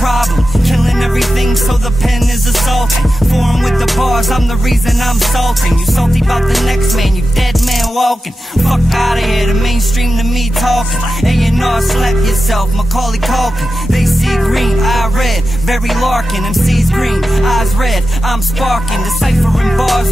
problem. Killing everything so the pen is assaulting. Foreign with the bars, I'm the reason I'm salting. You salty about the next man, you dead man walking. Fuck out of here, the mainstream to me talking. A&R, slap yourself, Macaulay Culkin. They see green, I red, Very Larkin. MC's green, eyes red, I'm sparking. Deciphering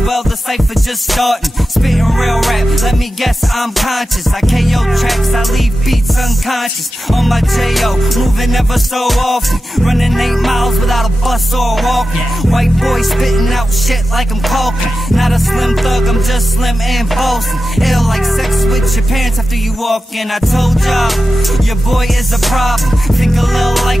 well, the cipher just starting. Spitting real rap, let me guess, I'm conscious. I KO tracks, I leave beats unconscious. On my J.O., moving ever so often. Running eight miles without a bus or walking. White boy spitting out shit like I'm caulking. Not a slim thug, I'm just slim and bossing. Ill like sex with your parents after you walk in. I told y'all, your boy is a problem. Think a little like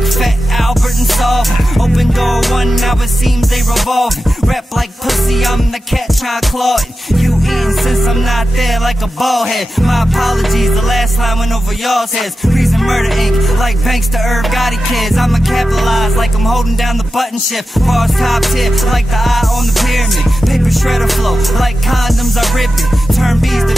Fat Albert and Solvin. Open door one, it seems they revolving. Rap like pussy, I'm the cat trying claw. You eating since I'm not there like a ball head. My apologies, the last line went over y'all's heads. Reason Murder Inc, like banks to Irv Gotti kids. I'ma capitalize like I'm holding down the button shift. Bars top tip, like the eye on the pyramid. Paper shredder flow, like condoms rip it. Turn B's to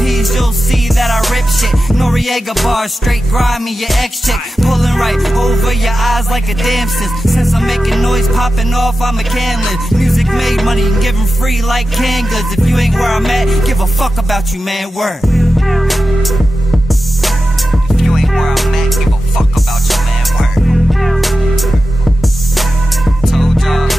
P's, you'll see that I rip shit. Noriega bars, straight grind me your ex chick. Pulling right over your like a damn sis. Since I'm making noise popping off, I'm a canlin. Music made money and give 'em free like goods. If you ain't where I'm at, give a fuck about you, man. Word.